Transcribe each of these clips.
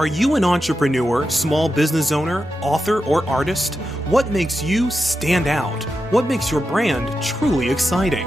Are you an entrepreneur, small business owner, author, or artist? What makes you stand out? What makes your brand truly exciting?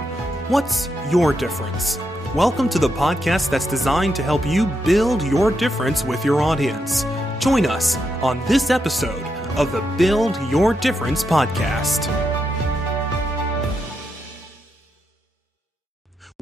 What's your difference? Welcome to the podcast that's designed to help you build your difference with your audience. Join us on this episode of the Build Your Difference podcast.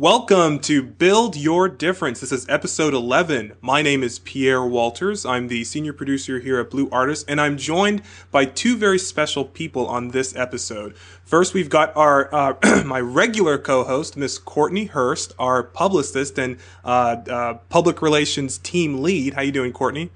Welcome to Build Your Difference. This is episode 11. My name is Pierre Walters. I'm the senior producer here at Blue Artist, and I'm joined by two very special people on this episode. First, we've got our uh, my regular co-host, Miss Courtney Hurst, our publicist and uh, uh, public relations team lead. How you doing, Courtney?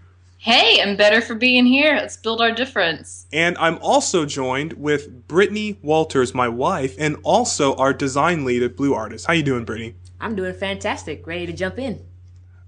Hey, I'm better for being here. Let's build our difference. And I'm also joined with Brittany Walters, my wife, and also our design lead at Blue Artist. How you doing, Brittany? I'm doing fantastic. Ready to jump in.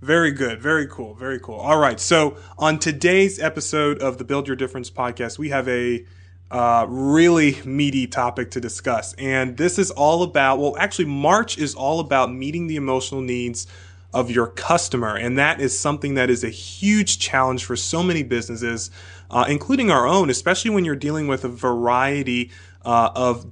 Very good. Very cool. Very cool. All right. So on today's episode of the Build Your Difference podcast, we have a uh, really meaty topic to discuss. And this is all about, well, actually, March is all about meeting the emotional needs of your customer. And that is something that is a huge challenge for so many businesses, uh, including our own, especially when you're dealing with a variety uh, of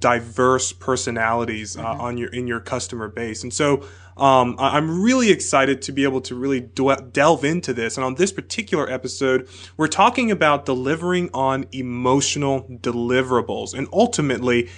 diverse personalities uh, mm-hmm. on your in your customer base. And so um, I'm really excited to be able to really delve into this. And on this particular episode, we're talking about delivering on emotional deliverables and ultimately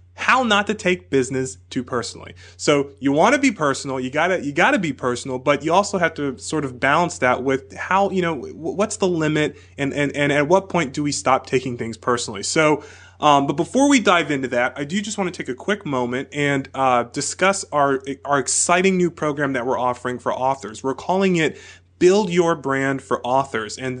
how not to take business too personally. So you want to be personal, you gotta you gotta be personal, but you also have to sort of balance that with how you know what's the limit and and and at what point do we stop taking things personally. So. Um, but before we dive into that, I do just want to take a quick moment and uh, discuss our our exciting new program that we're offering for authors. We're calling it build your brand for authors. And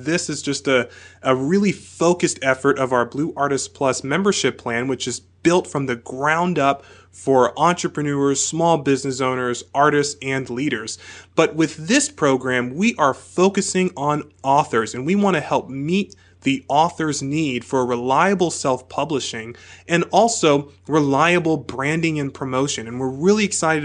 this is just a, a really focused effort of our Blue Artist Plus membership plan, which is built from the ground up for entrepreneurs, small business owners, artists, and leaders. But with this program, we are focusing on authors and we want to help meet the author's need for reliable self-publishing and also reliable branding and promotion. And we're really excited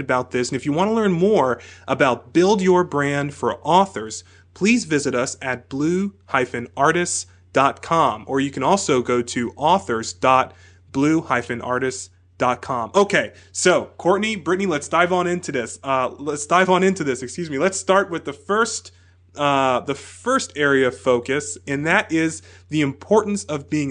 about this. And if you want to learn more about build your brand for authors, please visit us at blue-artists.com or you can also go to authors.blue-artists.com. Okay, so Courtney, Brittany, let's dive on into this. Uh, let's dive on into this. Excuse me. Let's start with the first uh, the first area of focus, and that is the importance of being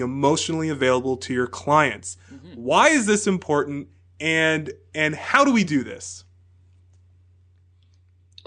emotionally available to your clients. Mm-hmm. Why is this important, and and how do we do this?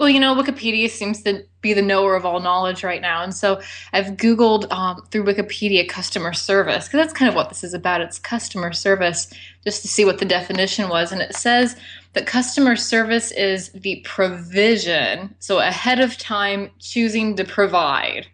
Well, you know, Wikipedia seems to be the knower of all knowledge right now. And so I've Googled um, through Wikipedia customer service, because that's kind of what this is about. It's customer service, just to see what the definition was. And it says that customer service is the provision, so ahead of time choosing to provide.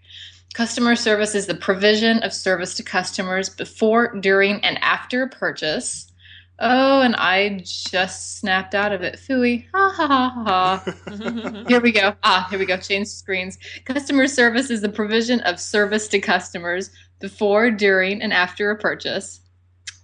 Customer service is the provision of service to customers before, during, and after purchase Oh, and I just snapped out of it. Fooey. Ha ha ha ha. here we go. Ah, here we go. Change screens. Customer service is the provision of service to customers before, during, and after a purchase.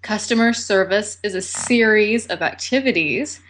Customer service is a series of activities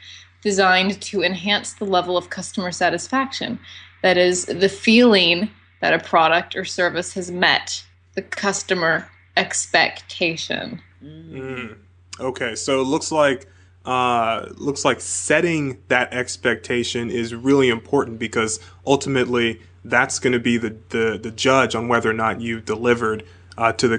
designed to enhance the level of customer satisfaction. That is, the feeling that a product or service has met the customer expectation. Mm. Okay, so it looks like uh, looks like setting that expectation is really important because ultimately that's going to be the, the the judge on whether or not you delivered uh, to the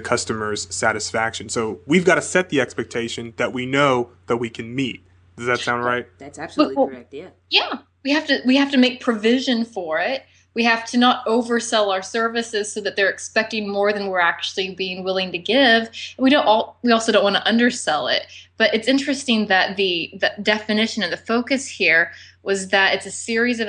customer's satisfaction. So we've got to set the expectation that we know that we can meet. Does that sound right? That's absolutely correct. Yeah. Yeah, we have to we have to make provision for it we have to not oversell our services so that they're expecting more than we're actually being willing to give. We don't all we also don't want to undersell it. But it's interesting that the, the definition and the focus here was that it's a series of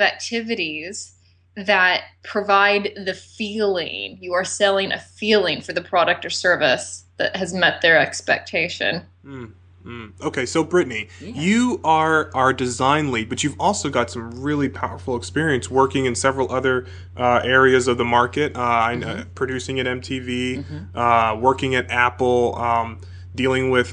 activities that provide the feeling. You are selling a feeling for the product or service that has met their expectation. Mm. Mm. Okay, so Brittany, yeah. you are our design lead, but you've also got some really powerful experience working in several other uh, areas of the market. Uh, mm-hmm. producing at MTV, mm-hmm. uh, working at Apple, um, dealing with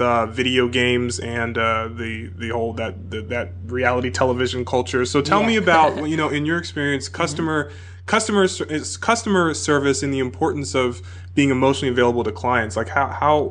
uh, video games and uh, the the whole that the, that reality television culture. So tell yeah. me about you know in your experience, customer. Mm-hmm customer is customer service and the importance of being emotionally available to clients. Like how how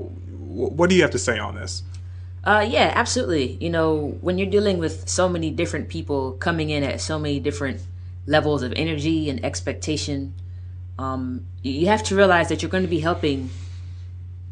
what do you have to say on this? Uh, yeah, absolutely. You know, when you're dealing with so many different people coming in at so many different levels of energy and expectation, um, you have to realize that you're going to be helping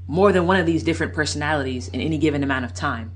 more than one of these different personalities in any given amount of time.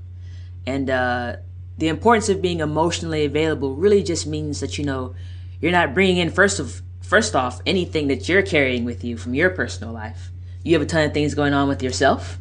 And uh, the importance of being emotionally available really just means that you know you're not bringing in first of first off anything that you're carrying with you from your personal life. You have a ton of things going on with yourself,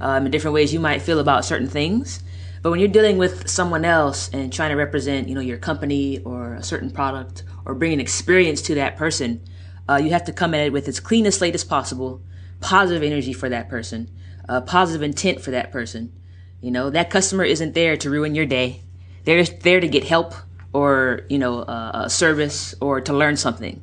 um, in different ways you might feel about certain things. But when you're dealing with someone else and trying to represent, you know, your company or a certain product or bring an experience to that person, uh, you have to come at it with as clean a slate as possible, positive energy for that person, uh, positive intent for that person. You know, that customer isn't there to ruin your day. They're there to get help or, you know, uh, a service or to learn something.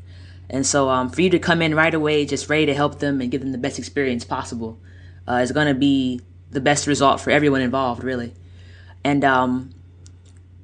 And so um, for you to come in right away, just ready to help them and give them the best experience possible, uh, is going to be the best result for everyone involved, really. And, um,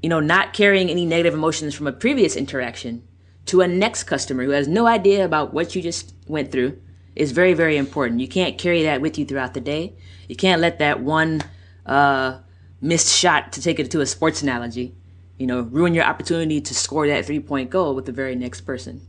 you know, not carrying any negative emotions from a previous interaction to a next customer who has no idea about what you just went through is very, very important. You can't carry that with you throughout the day. You can't let that one uh, missed shot, to take it to a sports analogy, you know, ruin your opportunity to score that three point goal with the very next person.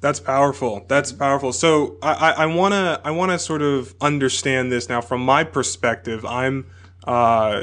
That's powerful. That's powerful. So I, want to I want to sort of understand this now from my perspective. I'm uh,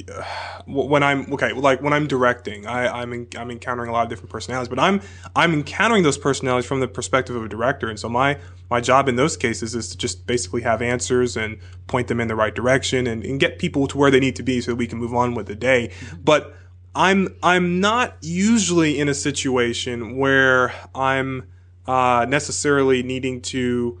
when I'm okay, like when I'm directing, I, I'm in, I'm encountering a lot of different personalities, but I'm I'm encountering those personalities from the perspective of a director, and so my my job in those cases is to just basically have answers and point them in the right direction and, and get people to where they need to be so that we can move on with the day. Mm-hmm. But I'm I'm not usually in a situation where I'm uh, necessarily needing to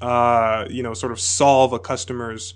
uh, you know sort of solve a customer's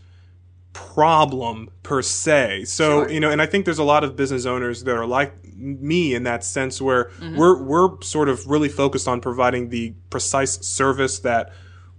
problem per se. So, sure. you know, and I think there's a lot of business owners that are like me in that sense where mm-hmm. we're we're sort of really focused on providing the precise service that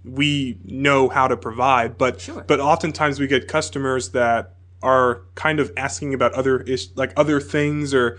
we know how to provide, but sure. but oftentimes we get customers that are kind of asking about other ish, like other things or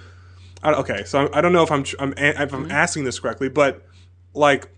okay, so I don't know if I'm I'm if I'm mm-hmm. asking this correctly, but like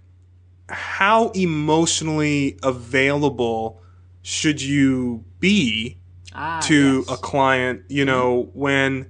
how emotionally available should you be ah, to yes. a client, you know, mm-hmm. when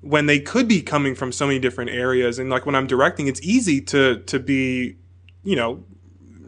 when they could be coming from so many different areas and like when I'm directing it's easy to to be, you know,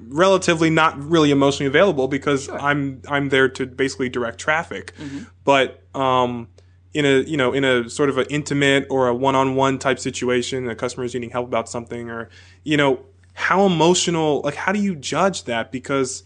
relatively not really emotionally available because sure. I'm I'm there to basically direct traffic. Mm-hmm. But um in a you know in a sort of an intimate or a one-on-one type situation, a customer is needing help about something or you know how emotional like how do you judge that because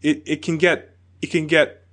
it it can get it can get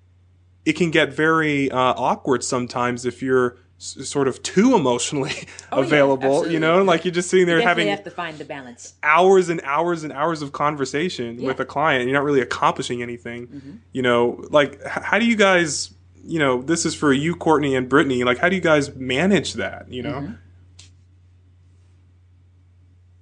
it can get very uh, awkward sometimes if you're s- sort of too emotionally oh, available. Yeah, you know, like you're just sitting there you having have to find the balance. Hours and hours and hours of conversation yeah. with a client. And you're not really accomplishing anything. Mm-hmm. You know, like h- how do you guys? You know, this is for you, Courtney and Brittany. Like, how do you guys manage that? You know. Mm-hmm.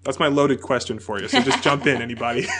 That's my loaded question for you. So just jump in, anybody.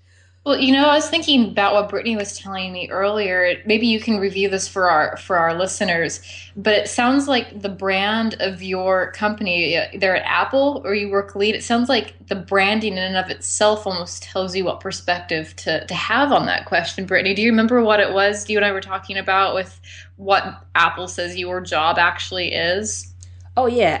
Well, you know, I was thinking about what Brittany was telling me earlier. Maybe you can review this for our for our listeners. But it sounds like the brand of your company, uh, they're at Apple or you work lead. It sounds like the branding in and of itself almost tells you what perspective to to have on that question. Brittany, do you remember what it was you and I were talking about with what Apple says your job actually is? Oh yeah,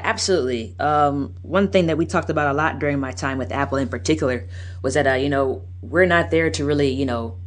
absolutely. Um, one thing that we talked about a lot during my time with Apple, in particular, was that uh, you know we're not there to really you know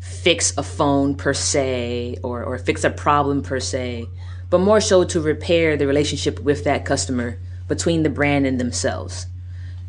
fix a phone per se or or fix a problem per se, but more so to repair the relationship with that customer between the brand and themselves.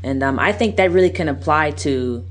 And um, I think that really can apply to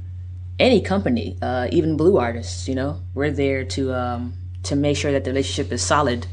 any company, uh, even blue artists. You know, we're there to um, to make sure that the relationship is solid.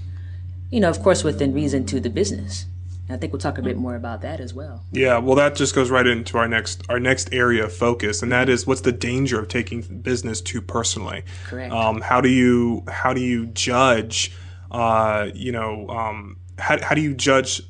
You know, of course, within reason to the business. And I think we'll talk a bit more about that as well. Yeah, well, that just goes right into our next our next area of focus, and that is what's the danger of taking business too personally. Correct. Um, how do you how do you judge? Uh, you know, um, how how do you judge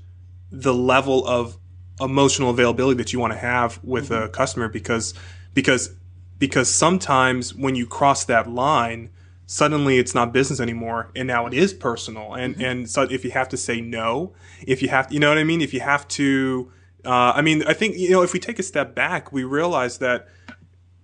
the level of emotional availability that you want to have with mm-hmm. a customer? Because because because sometimes when you cross that line suddenly it's not business anymore and now it is personal and mm-hmm. and so if you have to say no if you have to you know what i mean if you have to Uh, I mean, I think you know if we take a step back, we realize that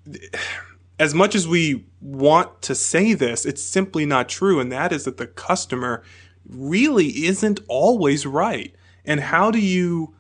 as much as we want to say this, it's simply not true, and that is that the customer really isn't always right. And how do you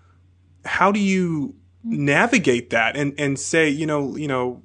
how do you navigate that and and say you know you know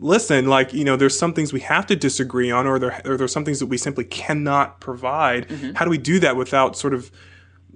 listen like you know there's some things we have to disagree on or there or there's some things that we simply cannot provide mm-hmm. how do we do that without sort of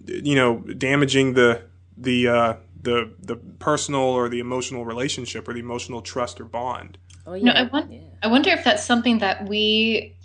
you know damaging the the uh the the personal or the emotional relationship or the emotional trust or bond oh yeah, no, I, want, yeah. I wonder if that's something that we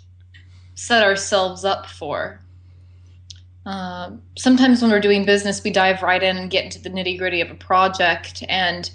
set ourselves up for um, sometimes when we're doing business, we dive right in and get into the nitty gritty of a project, and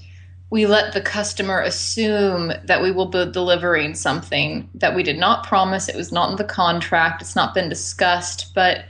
we let the customer assume that we will be delivering something that we did not promise. It was not in the contract. It's not been discussed. But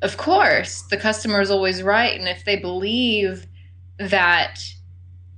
of course, the customer is always right, and if they believe that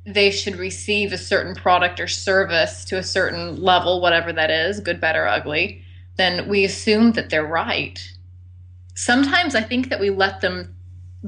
they should receive a certain product or service to a certain level, whatever that is, good, better, ugly, then we assume that they're right sometimes I think that we let them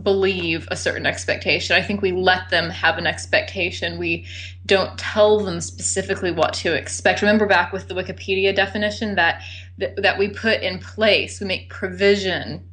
believe a certain expectation. I think we let them have an expectation. We don't tell them specifically what to expect. Remember back with the Wikipedia definition that that, that we put in place, we make provision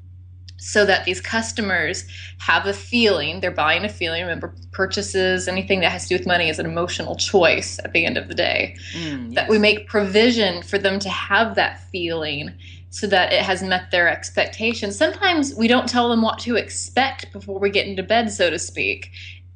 so that these customers have a feeling, they're buying a feeling. Remember, purchases, anything that has to do with money is an emotional choice at the end of the day. Mm, yes. That we make provision for them to have that feeling so that it has met their expectations. Sometimes we don't tell them what to expect before we get into bed, so to speak.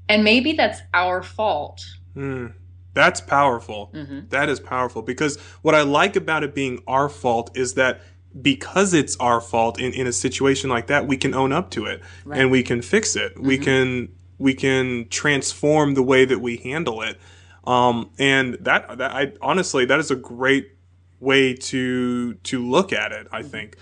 And maybe that's our fault. Mm, that's powerful. Mm-hmm. That is powerful because what I like about it being our fault is that because it's our fault in, in a situation like that, we can own up to it right. and we can fix it. Mm-hmm. We can we can transform the way that we handle it. Um, and that, that I honestly that is a great way to to look at it. I think.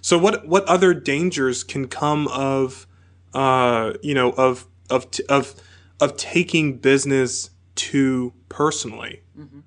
So what what other dangers can come of uh, you know of of of of taking business too personally? Mm-hmm.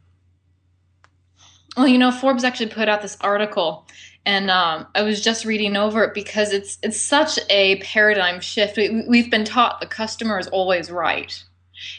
Well, you know, Forbes actually put out this article, and um, I was just reading over it because it's it's such a paradigm shift. We, we've been taught the customer is always right.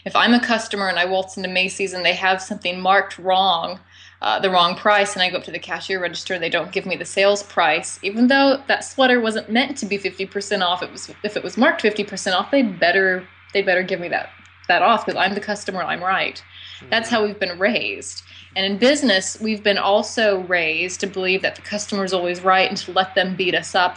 If I'm a customer and I waltz into Macy's and they have something marked wrong, uh, the wrong price and I go up to the cashier register and they don't give me the sales price, even though that sweater wasn't meant to be 50% off, it was if it was marked 50% off, they better they better give me that that off because I'm the customer, I'm right. That's how we've been raised. And in business, we've been also raised to believe that the customer is always right and to let them beat us up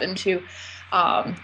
and to um,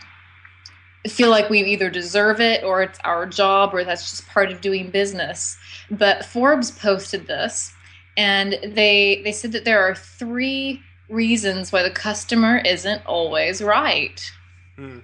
feel like we either deserve it or it's our job or that's just part of doing business. But Forbes posted this and they they said that there are three reasons why the customer isn't always right. Mm.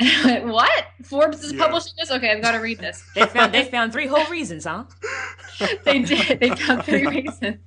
what? Forbes is yeah. publishing this? Okay, I've got to read this. they found they found three whole reasons, huh? they did. They found three reasons.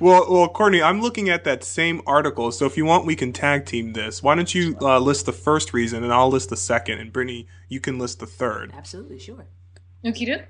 well, well, Courtney, I'm looking at that same article. So if you want, we can tag team this. Why don't you uh, list the first reason, and I'll list the second, and Brittany, you can list the third. Absolutely, sure. Okay,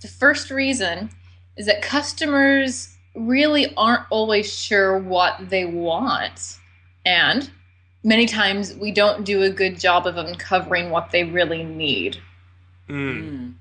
the first reason is that customers really aren't always sure what they want. And many times we don't do a good job of uncovering what they really need. Mm.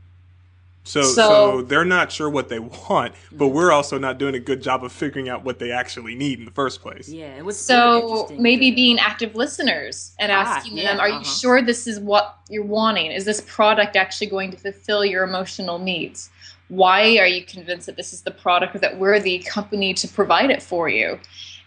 So, so, so, they're not sure what they want, but we're also not doing a good job of figuring out what they actually need in the first place. Yeah. so maybe being active listeners and ah, asking yeah, them, "Are uh-huh. you sure this is what you're wanting? Is this product actually going to fulfill your emotional needs?" Why are you convinced that this is the product or that we're the company to provide it for you?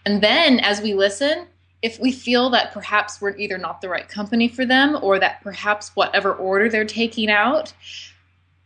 And then as we listen, if we feel that perhaps we're either not the right company for them or that perhaps whatever order they're taking out,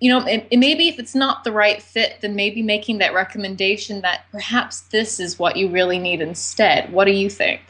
you know, it, it maybe if it's not the right fit, then maybe making that recommendation that perhaps this is what you really need instead. What do you think?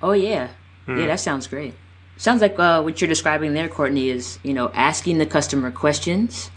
Oh, yeah. Hmm. Yeah, that sounds great. Sounds like uh, what you're describing there, Courtney, is, you know, asking the customer questions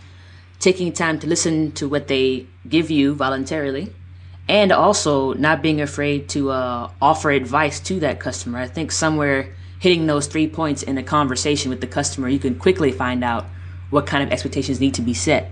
taking time to listen to what they give you voluntarily, and also not being afraid to uh, offer advice to that customer. I think somewhere hitting those three points in a conversation with the customer, you can quickly find out what kind of expectations need to be set.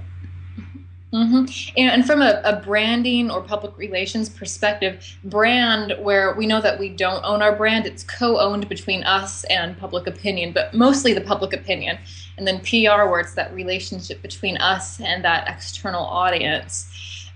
Mm-hmm. And, from a, a, branding or public relations perspective, brand, where we know that we don't own our brand, it's co owned between us and public opinion, but mostly the public opinion. And then PR, where it's that relationship between us and that external audience.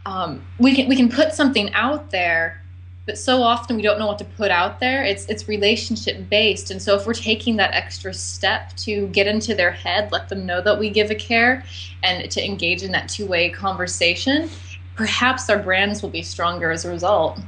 Um, we, can, we can put something out there but so often we don't know what to put out there it's it's relationship based and so if we're taking that extra step to get into their head let them know that we give a care and to engage in that two-way conversation perhaps our brands will be stronger as a result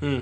hmm.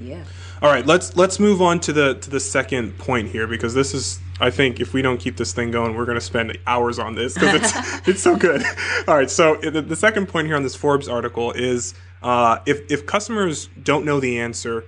Yeah all right let's let's move on to the to the second point here because this is I think if we don't keep this thing going, we're going to spend hours on this because it's it's so good. All right, so the, the second point here on this Forbes article is uh, if if customers don't know the answer,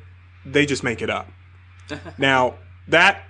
they just make it up. now that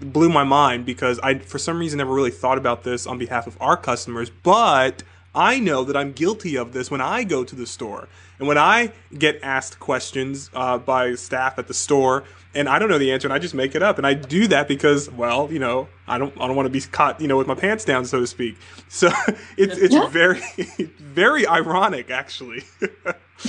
blew my mind because I, for some reason, never really thought about this on behalf of our customers, but I know that I'm guilty of this when I go to the store. And when I get asked questions uh, by staff at the store and I don't know the answer and I just make it up. And I do that because, well, you know, I don't, I don't want to be caught, you know, with my pants down, so to speak. So it's, it's yeah. very, very ironic actually.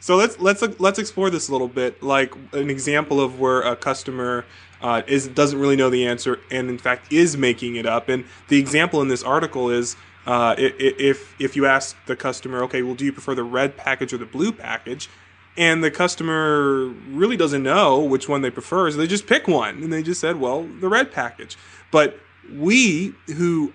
so let's, let's, let's explore this a little bit. Like an example of where a customer uh, is, doesn't really know the answer and in fact is making it up. And the example in this article is, uh, if if you ask the customer, okay, well, do you prefer the red package or the blue package? And the customer really doesn't know which one they prefer, so they just pick one, and they just said, well, the red package. But we who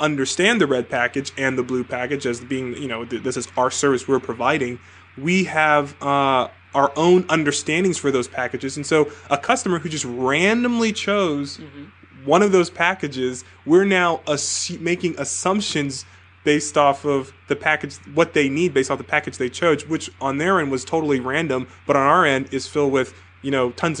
understand the red package and the blue package as being, you know, this is our service we're providing, we have uh, our own understandings for those packages. And so a customer who just randomly chose mm-hmm. one of those packages, we're now assu- making assumptions based off of the package, what they need based off the package they chose, which on their end was totally random, but on our end is filled with you know tons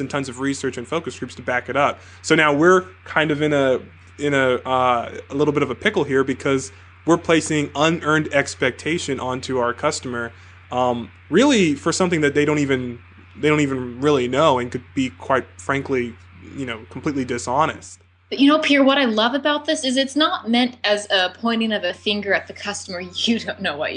and tons of research and focus groups to back it up. So now we're kind of in a in a uh, a little bit of a pickle here because we're placing unearned expectation onto our customer, um, really for something that they don't even they don't even really know and could be quite frankly, you know, completely dishonest. But you know, Pierre, what I love about this is it's not meant as a pointing of a finger at the customer. You don't know what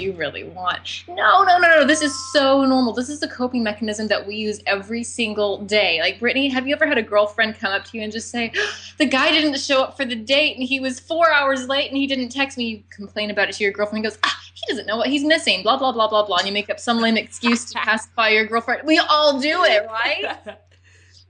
you really want. No, no, no, no. This is so normal. This is the coping mechanism that we use every single day. Like, Brittany, have you ever had a girlfriend come up to you and just say, the guy didn't show up for the date and he was four hours late and he didn't text me? You complain about it to your girlfriend and goes, ah, he doesn't know what he's missing, blah, blah, blah, blah, blah. And you make up some lame excuse to pacify your girlfriend. We all do it, right?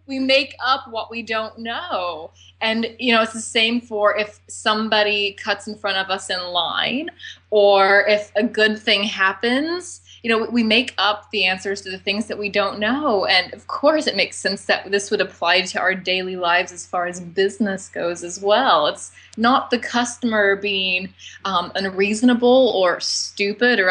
we make up what we don't know. And you know, it's the same for if somebody cuts in front of us in line or if a good thing happens, you know, we make up the answers to the things that we don't know. And of course, it makes sense that this would apply to our daily lives as far as business goes as well. It's not the customer being um, unreasonable or stupid or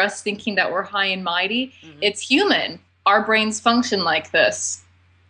us thinking that we're high and mighty. Mm-hmm. It's human. Our brains function like this.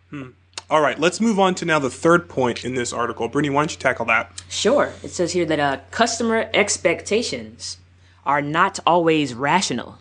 Hmm. All right, let's move on to now the third point in this article. Brittany, why don't you tackle that? Sure. It says here that uh, customer expectations are not always rational.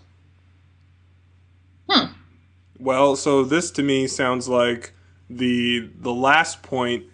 Hmm. Well, so this to me sounds like the the last point,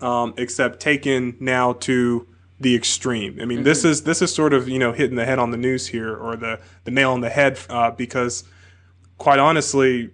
um, except taken now to the extreme. I mean, mm-hmm. this is this is sort of you know hitting the head on the news here, or the the nail on the head, uh, because quite honestly,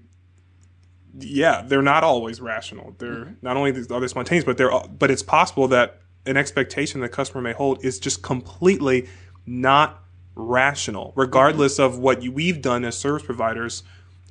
yeah, they're not always rational. They're mm-hmm. not only are they spontaneous, but they're but it's possible that an expectation the customer may hold is just completely not rational, regardless mm-hmm. of what you, we've done as service providers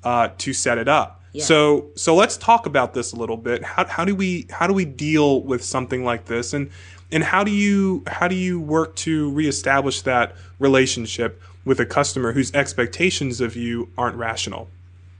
uh, to set it up. Yeah. So so let's talk about this a little bit. How, how do we how do we deal with something like this, and and how do you how do you work to reestablish that relationship with a customer whose expectations of you aren't rational?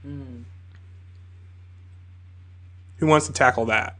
Mm. Who wants to tackle that?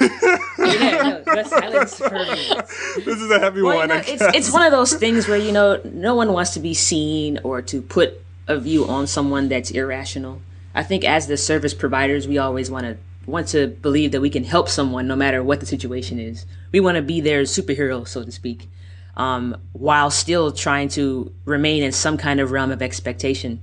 yeah, no, silence for me. This is a heavy well, one. You know, it's, it's one of those things where you know no one wants to be seen or to put a view on someone that's irrational. I think as the service providers, we always want to want to believe that we can help someone no matter what the situation is. We want to be their superhero, so to speak, um, while still trying to remain in some kind of realm of expectation.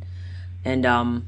And um,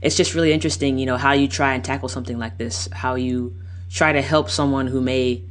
it's just really interesting, you know, how you try and tackle something like this, how you try to help someone who may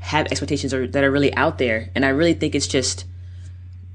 have expectations are, that are really out there. And I really think it's just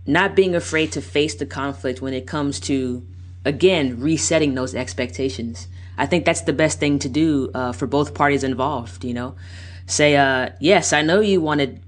not being afraid to face the conflict when it comes to, again, resetting those expectations. I think that's the best thing to do uh, for both parties involved. You know, say, uh, yes, I know you wanted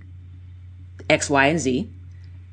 X, Y, and Z,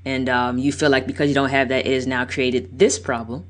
and um, you feel like because you don't have that, it has now created this problem.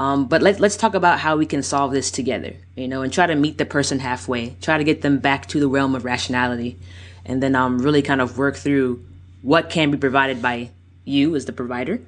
Um, but let's let's talk about how we can solve this together, you know, and try to meet the person halfway. Try to get them back to the realm of rationality, and then um, really kind of work through what can be provided by you as the provider,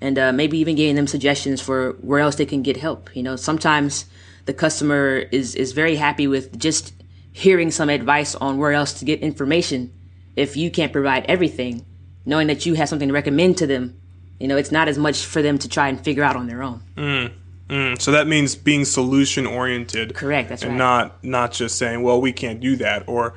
and uh, maybe even giving them suggestions for where else they can get help. You know, sometimes the customer is is very happy with just hearing some advice on where else to get information if you can't provide everything, knowing that you have something to recommend to them you know, it's not as much for them to try and figure out on their own. Mm, mm. So that means being solution oriented. Correct. That's and right. not not just saying, well, we can't do that, or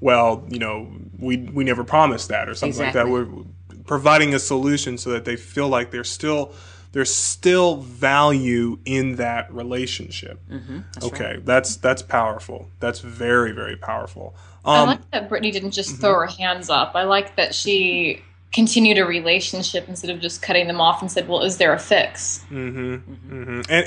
well, you know, we we never promised that, or something exactly. like that. We're providing a solution so that they feel like there's still there's still value in that relationship. Mm-hmm, that's okay, right. that's that's powerful. That's very very powerful. Um, I like that Brittany didn't just throw her hands up. I like that she continued a relationship instead of just cutting them off and said, "Well, is there a fix?" Mm-hmm. Mm-hmm. And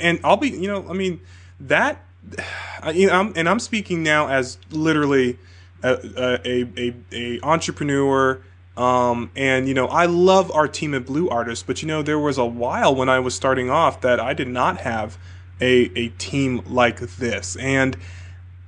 and I'll be, you know, I mean, that, I- you know, I'm, and I'm speaking now as literally a a, a, a entrepreneur. Um, and you know, I love our team at Blue Artists, but you know, there was a while when I was starting off that I did not have a a team like this, and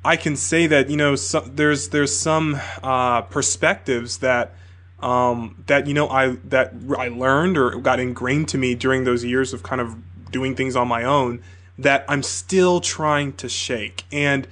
I can say that you know, so, there's there's some uh, perspectives that um, that you know I that I learned or got ingrained to me during those years of kind of doing things on my own that I'm still trying to shake. And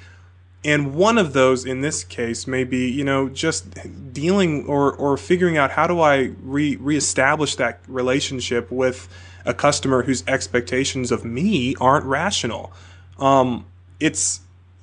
and one of those in this case may be you know just dealing or or figuring out how do I re reestablish that relationship with a customer whose expectations of me aren't rational. Um, it's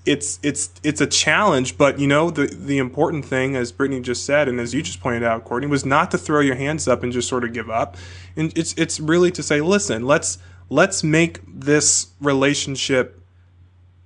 it's it's it's a challenge, but you know the the important thing, as Brittany just said, and as you just pointed out, Courtney, was not to throw your hands up and just sort of give up. And it's it's really to say, listen, let's let's make this relationship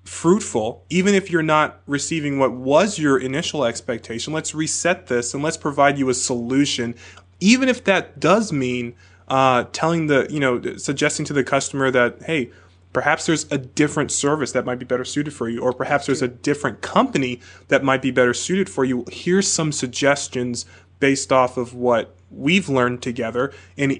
fruitful, even if you're not receiving what was your initial expectation. Let's reset this and let's provide you a solution, even if that does mean uh, telling the you know suggesting to the customer that hey Perhaps there's a different service that might be better suited for you, or perhaps there's a different company that might be better suited for you. Here's some suggestions based off of what we've learned together, and,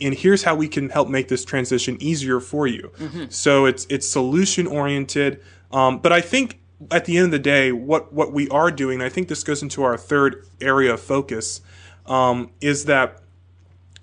and here's how we can help make this transition easier for you. So it's it's solution oriented, um, but I think at the end of the day, what what we are doing, I think this goes into our third area of focus, um, is that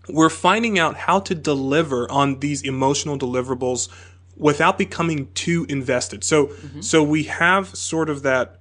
we're finding out how to deliver on these emotional deliverables without becoming too invested. So so we have sort of that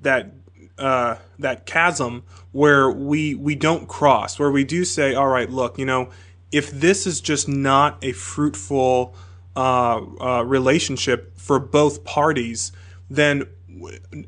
that uh, that chasm where we we don't cross, where we do say, all right, look, you know, if this is just not a fruitful uh, uh, relationship for both parties, then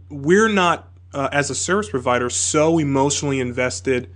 we're not uh, as a service provider so emotionally invested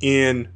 in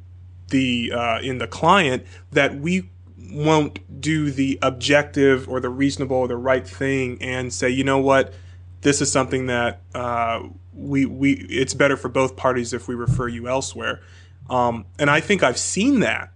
the uh, in the client that we won't do the objective or the reasonable or the right thing and say, you know what, this is something that uh, we we it's better for both parties if we refer you elsewhere. Um, and I think I've seen that.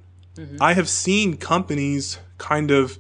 I have seen companies kind of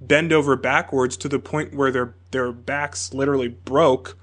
bend over backwards to the point where their their backs literally broke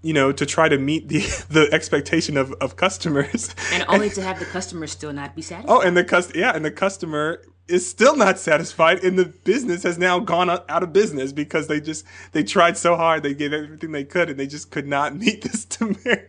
you know to try to meet the the expectation of, of customers and only to have the customer still not be satisfied. Oh, and the cust yeah, and the customer is still not satisfied, and the business has now gone out of business because they just they tried so hard, they gave everything they could, and they just could not meet this demand,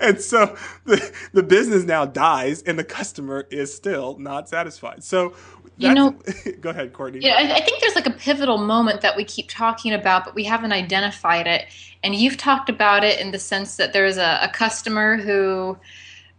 and so the the business now dies, and the customer is still not satisfied. So, You that's- go ahead, Courtney. Yeah, I, I think there's like a pivotal moment that we keep talking about, but we haven't identified it. And you've talked about it in the sense that there's a, a customer who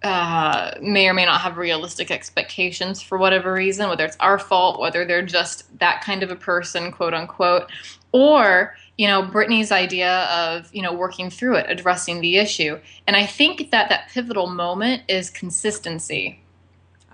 uh, may or may not have realistic expectations for whatever reason, whether it's our fault, whether they're just that kind of a person, quote unquote, or you know Brittany's idea of you know working through it, addressing the issue. And I think that that pivotal moment is consistency.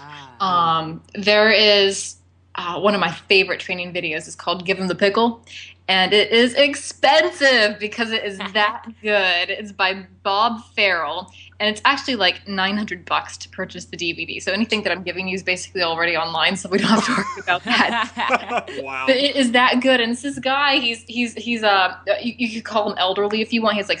Ah. Um, there is uh, one of my favorite training videos is called "Give Them the Pickle," and it is expensive because it is that good. It's by Bob Farrell, and it's actually like 900 bucks to purchase the DVD. So anything that I'm giving you is basically already online, so we don't have to worry about that. wow. But it is that good, and it's this guy. He's he's he's uh you, you could call him elderly if you want. He has like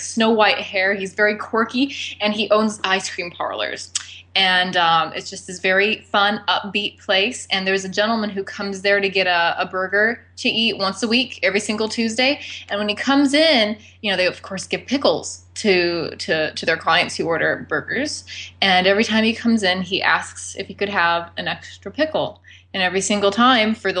snow white hair. He's very quirky, and he owns ice cream parlors and um, it's just this very fun, upbeat place. And there's a gentleman who comes there to get a, a, burger to eat once a week, every single Tuesday. And when he comes in, you know, they of course give pickles to to to their clients who order burgers. And every time he comes in, he asks if he could have an extra pickle. And every single time for the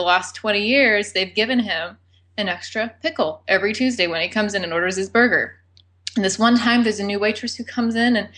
last 20 years, they've given him an extra pickle every Tuesday when he comes in and orders his burger. And this one time, there's a new waitress who comes in, and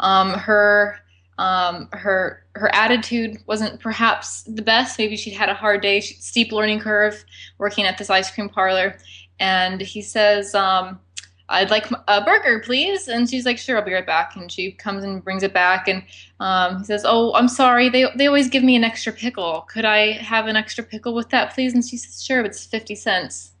um, her um, her her attitude wasn't perhaps the best. Maybe she'd had a hard day, steep learning curve, working at this ice cream parlor. And he says, um, "I'd like a burger, please." And she's like, "Sure, I'll be right back." And she comes and brings it back. And um, he says, "Oh, I'm sorry. They they always give me an extra pickle. Could I have an extra pickle with that, please?" And she says, "Sure, but it's fifty cents."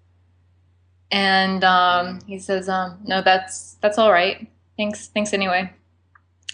And um, he says, um, "No, that's that's all right. Thanks, thanks anyway."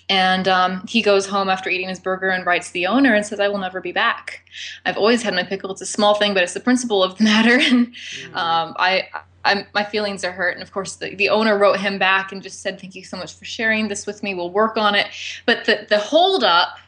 And um, he goes home after eating his burger and writes the owner and says, I will never be back. I've always had my pickle. It's a small thing, but it's the principle of the matter. and mm-hmm. um, I, I, my feelings are hurt. And of course, the, the owner wrote him back and just said, Thank you so much for sharing this with me. We'll work on it. But the, the holdup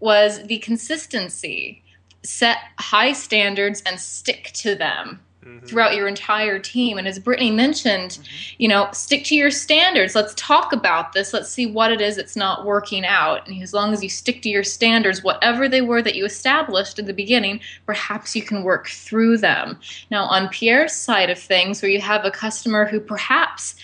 was the consistency set high standards and stick to them mm-hmm. throughout your entire team. And as Brittany mentioned, mm-hmm. you know, stick to your standards. Let's talk about this. Let's see what it is that's not working out. And as long as you stick to your standards, whatever they were that you established in the beginning, perhaps you can work through them. Now, on Pierre's side of things, where you have a customer who perhaps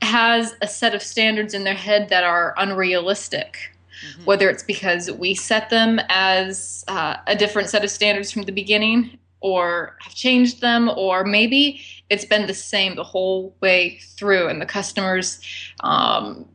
has a set of standards in their head that are unrealistic. Mm-hmm. Whether it's because we set them as uh, a different set of standards from the beginning or have changed them, or maybe it's been the same the whole way through, and the customers' um,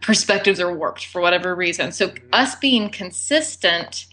perspectives are warped for whatever reason. So, mm-hmm. us being consistent,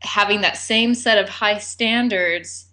having that same set of high standards,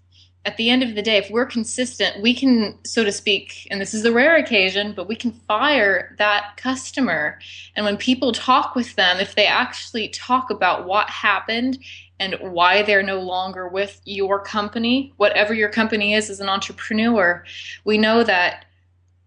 at the end of the day, if we're consistent, we can, so to speak, and this is a rare occasion, but we can fire that customer. And when people talk with them, if they actually talk about what happened and why they're no longer with your company, whatever your company is as an entrepreneur, we know that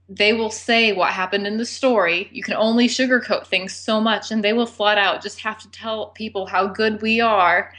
they will say what happened in the story. You can only sugarcoat things so much, and they will flat out just have to tell people how good we are,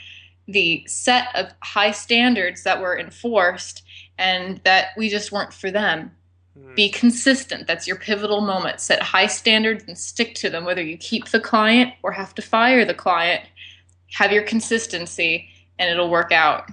the set of high standards that were enforced, and that we just weren't for them. Mm. Be consistent. That's your pivotal moment. Set high standards and stick to them, whether you keep the client or have to fire the client have your consistency and it'll work out.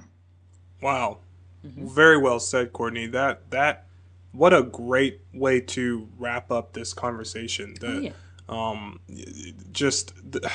Wow. Mm-hmm. Very well said, Courtney. That that what a great way to wrap up this conversation. The, oh, yeah. um just the,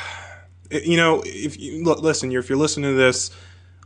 you know, if you look, listen, if you're listening to this,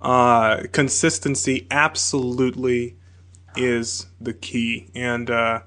uh, consistency absolutely is the key, and uh,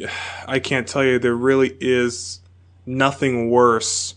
I can't tell you there really is nothing worse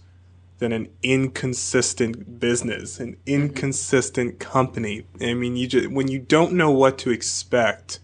than an inconsistent business, an inconsistent company. I mean, you just when you don't know what to expect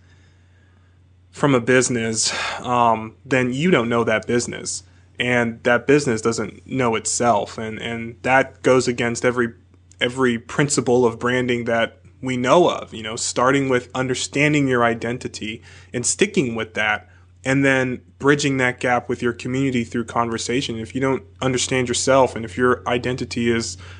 from a business, um, then you don't know that business, and that business doesn't know itself, and and that goes against every every principle of branding that we know of. You know, starting with understanding your identity and sticking with that and then bridging that gap with your community through conversation. If you don't understand yourself and if your identity is,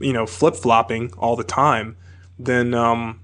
you know, flip flopping all the time, then, um,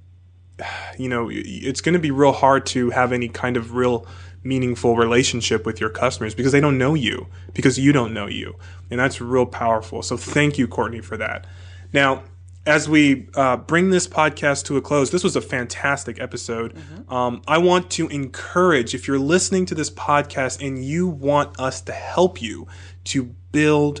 you know, it's going to be real hard to have any kind of real meaningful relationship with your customers because they don't know you, because you don't know you. And that's real powerful. So thank you, Courtney, for that. Now, as we uh, bring this podcast to a close, this was a fantastic episode. Mm-hmm. Um, I want to encourage if you're listening to this podcast and you want us to help you to build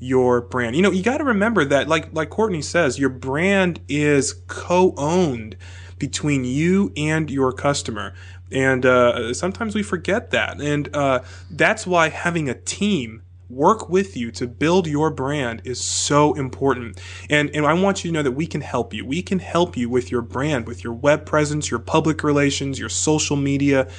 your brand. You know, you got to remember that, like like Courtney says, your brand is co-owned between you and your customer. And uh, sometimes we forget that. And uh, that's why having a team work with you to build your brand is so important. And, and I want you to know that we can help you. We can help you with your brand, with your web presence, your public relations, your social media,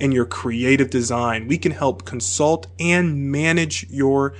and your creative design. We can help consult and manage your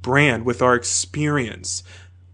brand, with our experience.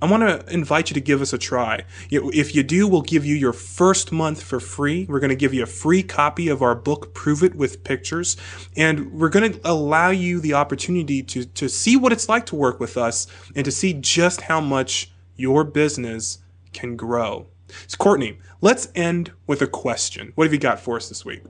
I want to invite you to give us a try. If you do, we'll give you your first month for free. We're going to give you a free copy of our book, Prove It with Pictures. And we're going to allow you the opportunity to, to see what it's like to work with us and to see just how much your business can grow. So, Courtney, let's end with a question. What have you got for us this week?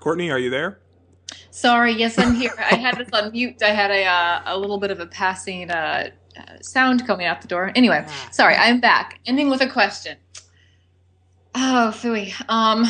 Courtney, are you there? Sorry, yes, I'm here. I had this on mute. I had a uh, a little bit of a passing uh, sound coming out the door. Anyway, ah. sorry, I'm back. Ending with a question. Oh, phooey. Um,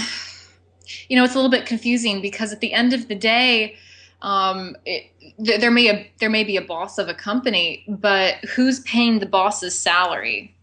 you know, it's a little bit confusing because at the end of the day, um, it, there may a, there may be a boss of a company, but who's paying the boss's salary?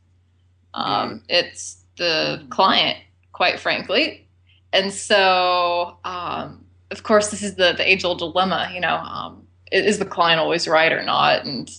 Um, mm. It's the client, quite frankly. And so, um, of course, this is the the age old dilemma. You know, um, is the client always right or not, and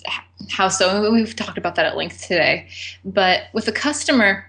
how so? We've talked about that at length today. But with the customer,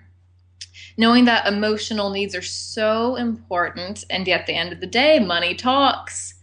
knowing that emotional needs are so important, and yet at the end of the day, money talks.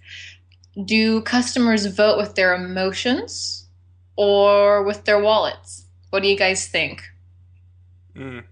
Do customers vote with their emotions or with their wallets? What do you guys think? Mm.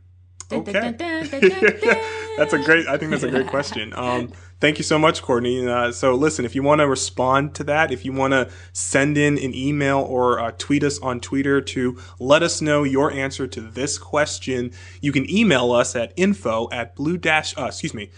Okay. that's a great. I think that's a great question. Um, thank you so much, Courtney. Uh, so listen, if you want to respond to that, if you want to send in an email or uh, tweet us on Twitter to let us know your answer to this question, you can email us at info at blue dash. Uh, excuse me,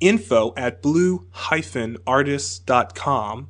info at blue hyphen artists.com.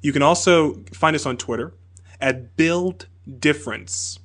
You can also find us on Twitter at build difference.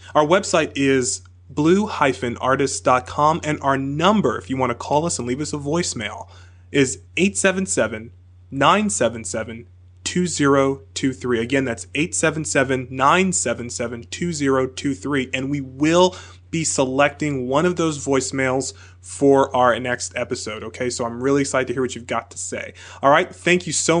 Our website is blue-artist.com and our number if you want to call us and leave us a voicemail is 877 977 2023. Again, that's 877 977 2023. And we will be selecting one of those voicemails for our next episode. Okay, so I'm really excited to hear what you've got to say. All right, thank you so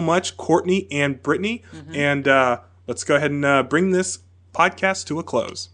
much, Courtney and Brittany. Mm-hmm. And uh, let's go ahead and uh, bring this podcast to a close.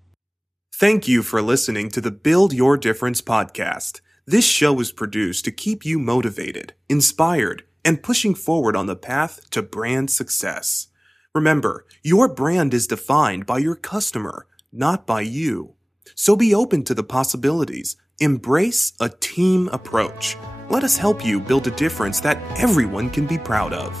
Thank you for listening to the Build Your Difference podcast. This show is produced to keep you motivated, inspired, and pushing forward on the path to brand success. Remember, your brand is defined by your customer, not by you. So be open to the possibilities. Embrace a team approach. Let us help you build a difference that everyone can be proud of.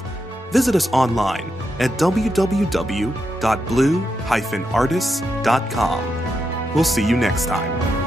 Visit us online at www.blue-artists.com. We'll see you next time.